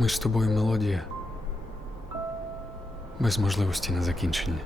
Ми з тобою мелодія. Без можливості на закінчення.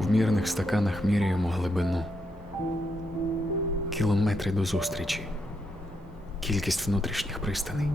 В мірних стаканах міряємо глибину. Кілометри до зустрічі. Кількість внутрішніх пристаней.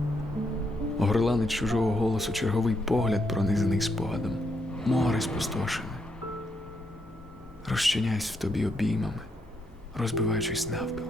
Горланить чужого голосу черговий погляд, пронизаний спогадом. Море спустошене. Розчиняюсь в тобі обіймами, розбиваючись навпіл.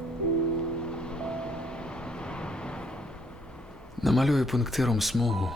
Намалюю пунктиром смугу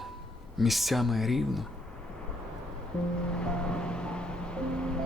місцями рівно.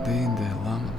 Де-інде ламано.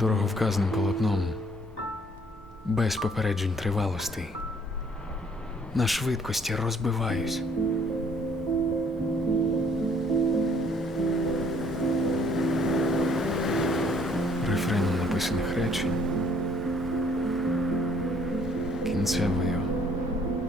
Дороговказним полотном, без попереджень тривалостей. На швидкості розбиваюсь. Написаних речень, кінцевою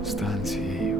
станцією.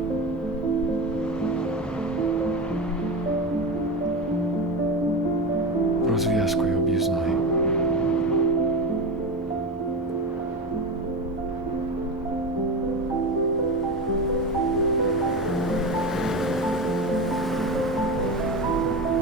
Розв'язкою об'їзною.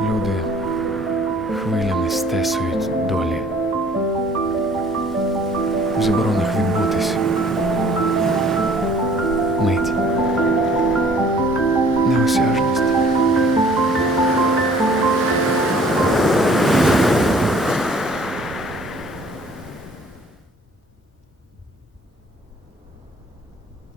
Люди хвилями стесують долі. В заборонах відбутись. Мить. Неосяжність.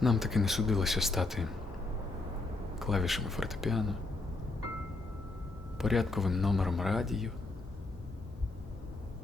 Нам таки не судилося стати клавішами фортепіано, порядковим номером радіо,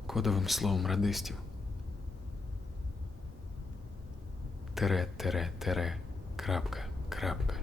кодовим словом радистів. Тере, тере, тере, крапка, крапка.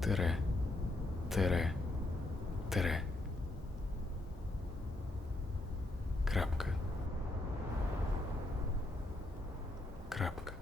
Тере, тере, тере. Крапка. Крапка.